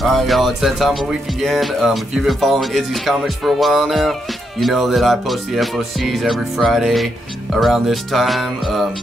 Alright, y'all, it's that time of week again. Um, if you've been following Izzy's Comics for a while now, you know that I post the FOCs every Friday around this time. Um,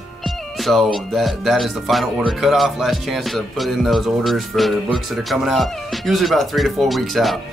so that that is the final order cutoff. Last chance to put in those orders for books that are coming out, usually about three to four weeks out.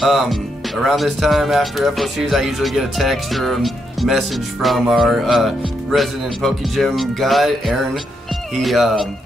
Um, around this time after FOCs, I usually get a text or a message from our uh, resident Poke Gym guy, Aaron. He um,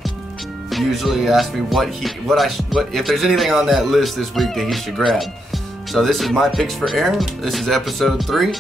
usually asks me what he what I what if there's anything on that list this week that he should grab. So this is my picks for Aaron. This is episode three.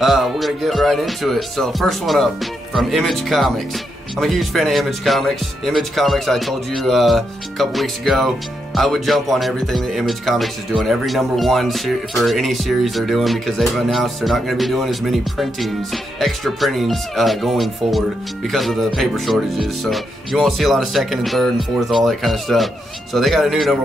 Uh, we're gonna get right into it. So first one up from Image Comics. I'm a huge fan of Image Comics. Image Comics, I told you uh, a couple weeks ago, I would jump on everything that Image Comics is doing. Every number one ser- for any series they're doing because they've announced they're not going to be doing as many printings, extra printings uh, going forward because of the paper shortages. So you won't see a lot of second and third and fourth, all that kind of stuff. So they got a new number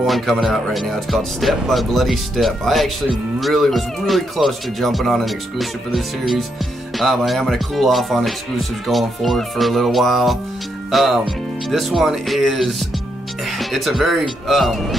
one coming out right now. It's called Step by Bloody Step. I actually really was really close to jumping on an exclusive for this series. Um, I am going to cool off on exclusives going forward for a little while. Um, this one is it's a very um,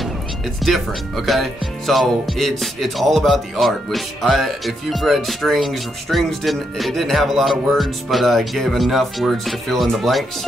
it's different okay? So it's it's all about the art which i if you've read strings strings didn't it didn't have a lot of words but i gave enough words to fill in the blanks.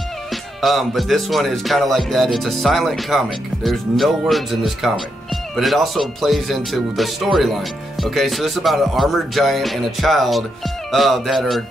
Um, but this one is kind of like that. It's a silent comic. There's no words in this comic. But it also plays into the storyline okay? So this is about an armored giant and a child uh, that are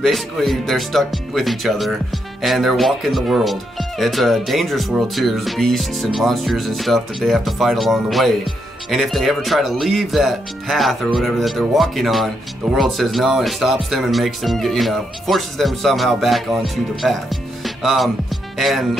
basically they're stuck with each other and they're walking the world. It's a dangerous world too. There's beasts and monsters and stuff that they have to fight along the way. And if they ever try to leave that path or whatever that they're walking on, the world says no and it stops them and makes them, get, you know, forces them somehow back onto the path. Um, and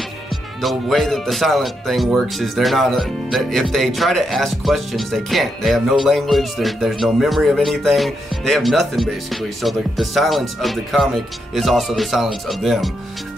the way that the silent thing works is they're not a, if they try to ask questions they can't. They have no language there's no memory of anything. They have nothing basically. So the, the silence of the comic is also the silence of them.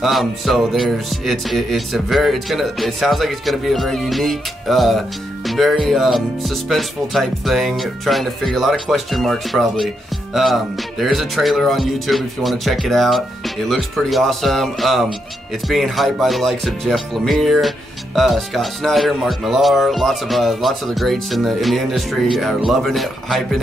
Um, so there's it's it, it's a very it's gonna it sounds like it's gonna be a very unique uh, very um, suspenseful type thing trying to figure a lot of question marks probably um, there is a trailer on YouTube if you want to check it out. It looks pretty awesome. Um, it's being hyped by the likes of Jeff Lemire, uh, Scott Snyder, Mark Millar. Lots of uh, lots of the greats in the in the industry are loving it, hyping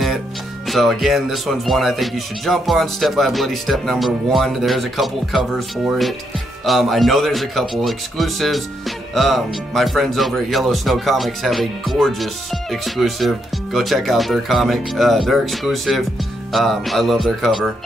it. So again, this one's one I think you should jump on. Step by Bloody Step number one. There's a couple covers for it. Um, I know there's a couple exclusives. Um, my friends over at Yellow Snow Comics have a gorgeous exclusive. Go check out their comic. Uh, they're exclusive. Um, I love their cover.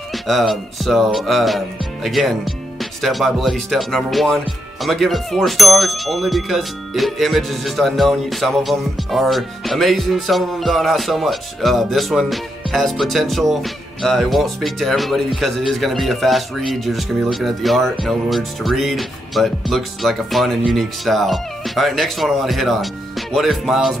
Um, so um, again, Step by Bloody Step number one. I'm gonna give it four stars only because it, image is just unknown. Some of them are amazing, some of them don't not so much. Uh, this one has potential. Uh, it won't speak to everybody because it is going to be a fast read. You're just going to be looking at the art, no words to read, but looks like a fun and unique style. All right, next one I want to hit on. What if Miles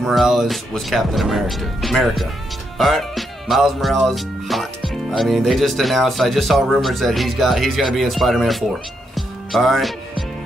Morales was Captain America? America. All right, Miles Morales hot. I mean, they just announced. I just saw rumors that he's got he's going to be in Spider-Man 4. All right,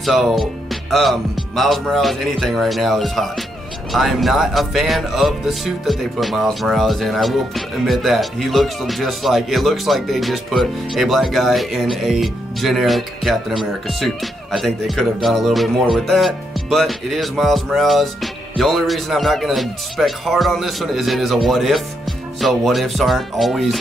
so um, Miles Morales anything right now is hot. I am not a fan of the suit that they put Miles Morales in. I will admit that he looks just like it looks like they just put a black guy in a generic Captain America suit. I think they could have done a little bit more with that, but it is Miles Morales. The only reason I'm not going to spec hard on this one is it is a what if. So what ifs aren't always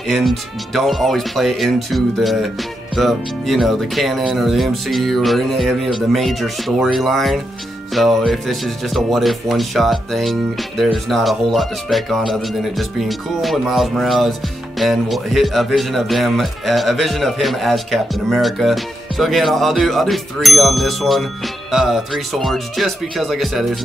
in, don't always play into the the you know the canon or the MCU or any, any of the major storyline. So if this is just a what if one shot thing, there's not a whole lot to spec on other than it just being cool and Miles Morales and we'll hit a vision of them, a vision of him as Captain America. So again, I'll, do I'll do three on this one, uh, three swords, just because like I said, there's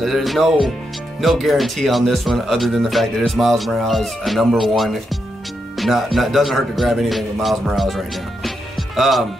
there's no no guarantee on this one other than the fact that it's Miles Morales, a number one. Not not doesn't hurt to grab anything with Miles Morales right now. Um,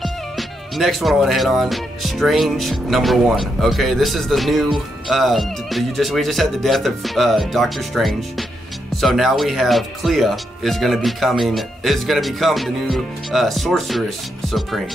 next one I want to hit on Strange number one. Okay, this is the new. Uh, you just we just had the death of uh, Doctor Strange, so now we have Clea is going to be coming is going to become the new uh, Sorceress Supreme.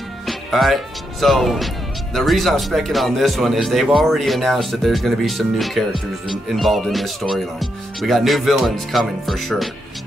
All right, so the reason I'm specking on this one is they've already announced that there's going to be some new characters in, involved in this storyline. We got new villains coming for sure.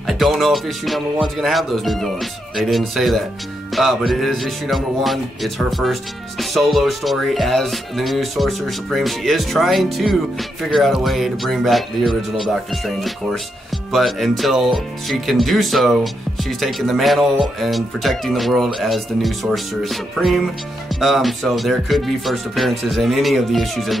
I don't know if issue number one's going to have those new villains. They didn't say that. Uh, but it is issue number one. It's her first solo story as the new Sorcerer Supreme. She is trying to figure out a way to bring back the original Doctor Strange, of course. But until she can do so, she's taking the mantle and protecting the world as the new Sorcerer Supreme. Um, so there could be first appearances in any of the issues in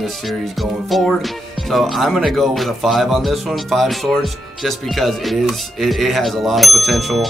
this series going forward. So I'm gonna go with a five on this one, five swords, just because it is it, it has a lot of potential.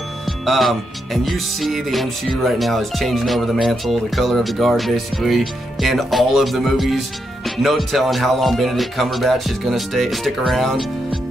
Um, and you see the MCU right now is changing over the mantle, the color of the guard basically, in all of the movies. No telling how long Benedict Cumberbatch is gonna stay stick around.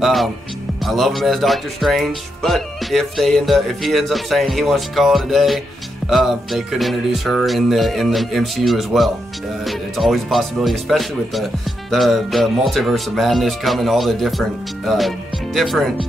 Um, I love him as Doctor Strange, but if they end up if he ends up saying he wants to call it a day, uh, they could introduce her in the in the MCU as well. Uh, it's always a possibility, especially with the the the multiverse of madness coming, all the different uh, different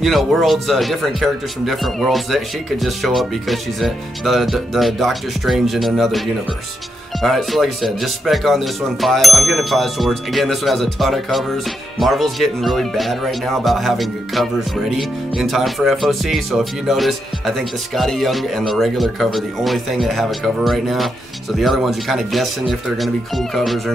you know worlds, uh, different characters from different worlds. That she could just show up because she's the, the the Doctor Strange in another universe. All right, so like I said, just spec on this one five. I'm getting five swords. Again, this one has a ton of covers. Marvel's getting really bad right now about having covers ready in time for FOC. So if you notice, I think the Skottie Young and the regular cover, the only thing that have a cover right now. So the other ones, you're kind of guessing if they're going to be cool covers or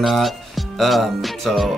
not. Um, so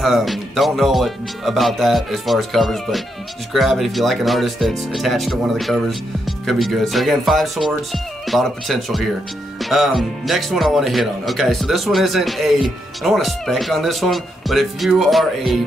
um, don't know what about that as far as covers, but just grab it if you like an artist that's attached to one of the covers. Could be good. So again, five swords, a lot of potential here. Um, next one I want to hit on. Okay, so this one isn't a, I don't want to spec on this one, but if you are a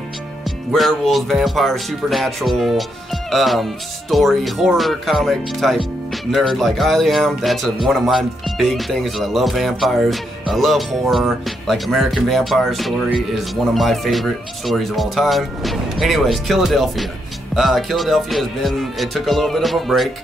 werewolves, vampire, supernatural, um, story, horror comic type nerd like I am, that's a, one of my big things I love vampires, I love horror, like American Vampire Story is one of my favorite stories of all time. Anyways, Philadelphia. Uh, Killadelphia has been, it took a little bit of a break.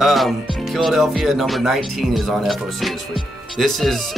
Um, Killadelphia number 19 is on FOC this week. This is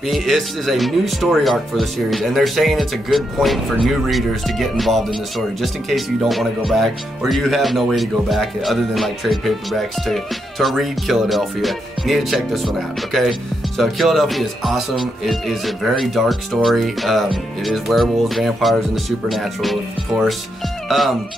this is a new story arc for the series, and they're saying it's a good point for new readers to get involved in the story, just in case you don't want to go back or you have no way to go back other than like trade paperbacks to to read Killadelphia. You need to check this one out. Okay, so Killadelphia is awesome. It is a very dark story. Um, it is werewolves, vampires, and the supernatural, of course. Um,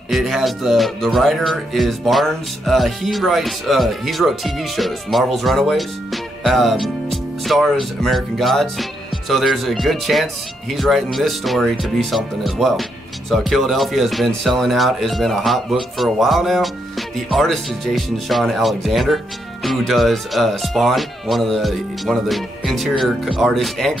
it has the the writer is Barnes. Uh, he writes. Uh, he's wrote TV shows, Marvel's Runaways, um, Starz American Gods. So there's a good chance he's writing this story to be something as well. So Killadelphia has been selling out. It's been a hot book for a while now. The artist is Jason Shawn Alexander, who does uh, Spawn, one of the one of the interior artists and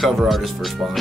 cover artists for Spawn.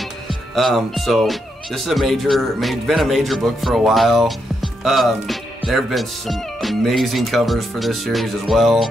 Um, so this is a major, been a major book for a while. Um, there have been some amazing covers for this series as well.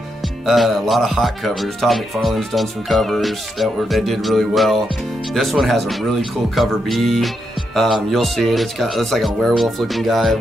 Uh, a lot of hot covers. Todd McFarlane's done some covers that were that did really well. This one has a really cool cover B. Um, you'll see it. It's got it's like a werewolf looking guy.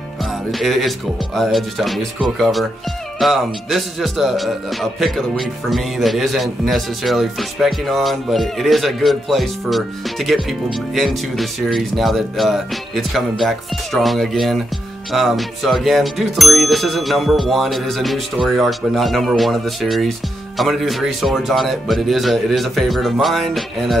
Uh, it, it's cool. I, I just tell you, it's a cool cover. Um, this is just a, a, a, pick of the week for me that isn't necessarily for specking on, but it, it is a good place for to get people into the series now that uh, it's coming back strong again. Um, so again, do three. This isn't number one. It is a new story arc, but not number one of the series. I'm gonna do three swords on it, but it is a it is a favorite of mine, and I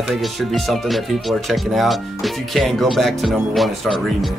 think it should be something that people are checking out. If you can, go back to number one and start reading it.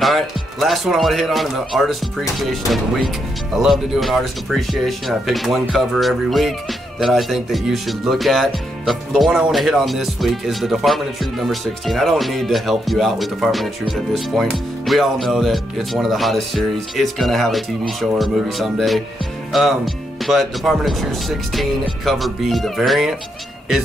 All right, last one I want to hit on is the artist appreciation of the week. I love to do an artist appreciation. I pick one cover every week that I think that you should look at. The, the one I want to hit on this week is the Department of Truth number 16. I don't need to help you out with Department of Truth at this point. We all know that it's one of the hottest series. It's going to have a TV show or a movie someday. Um, but Department of Truth 16, cover B, the variant, is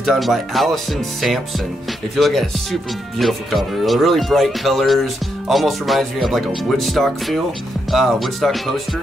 done by Alison Sampson. If you look at it, super beautiful cover. Really bright colors, almost reminds me of like a Woodstock feel, uh, Woodstock poster.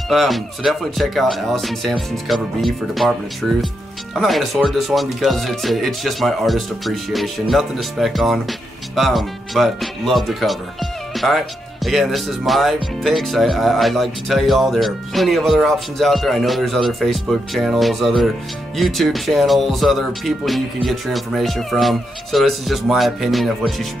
Um, so definitely check out Alison Sampson's cover B for Department of Truth. I'm not gonna sort this one because it's a, it's just my artist appreciation. Nothing to spec on, um, but love the cover. All right. Again, this is my picks. I, I, would like to tell you all there are plenty of other options out there. I know there's other Facebook channels, other YouTube channels, other people you can get your information from. So this is just my opinion of what you should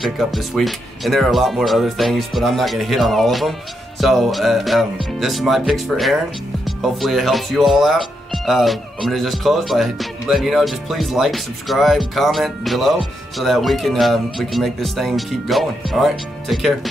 pick up this week. And there are a lot more other things, but I'm not going to hit on all of them. So uh, um, this is my picks for Aaron. Hopefully it helps you all out. Uh, I'm going to just close by letting you know, just please like, subscribe, comment below so that we can um, we can make this thing keep going. All right, take care.